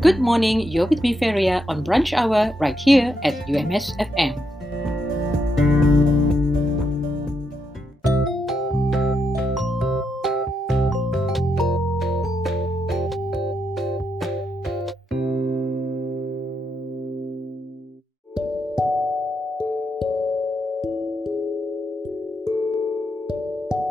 Good morning, you're with me, Feria, on Brunch Hour right here at UMS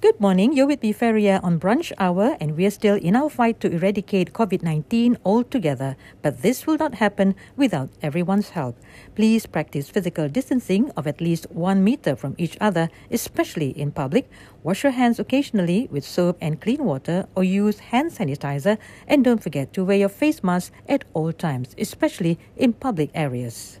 Good morning, you're with me, Feria, on Brunch Hour, and we're still in our fight to eradicate COVID 19 altogether. But this will not happen without everyone's help. Please practice physical distancing of at least one meter from each other, especially in public. Wash your hands occasionally with soap and clean water, or use hand sanitizer. And don't forget to wear your face mask at all times, especially in public areas.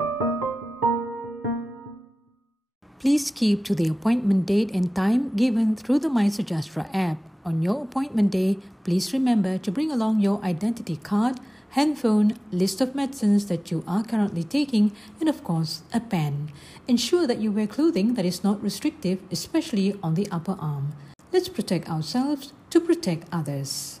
Please keep to the appointment date and time given through the MySejahtera app. On your appointment day, please remember to bring along your identity card, handphone, list of medicines that you are currently taking, and of course, a pen. Ensure that you wear clothing that is not restrictive, especially on the upper arm. Let's protect ourselves to protect others.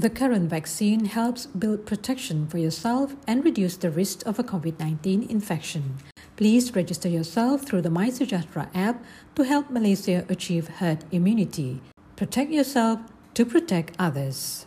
The current vaccine helps build protection for yourself and reduce the risk of a COVID 19 infection. Please register yourself through the MySejahtera app to help Malaysia achieve herd immunity. Protect yourself to protect others.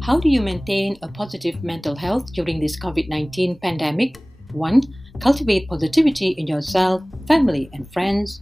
How do you maintain a positive mental health during this COVID 19 pandemic? 1. Cultivate positivity in yourself, family, and friends.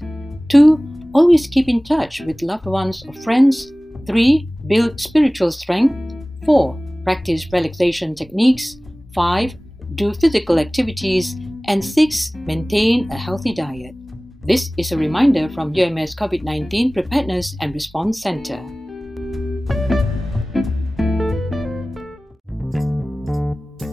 2. Always keep in touch with loved ones or friends. 3. Build spiritual strength. 4. Practice relaxation techniques. 5. Do physical activities. And 6. Maintain a healthy diet. This is a reminder from UMS COVID 19 Preparedness and Response Center.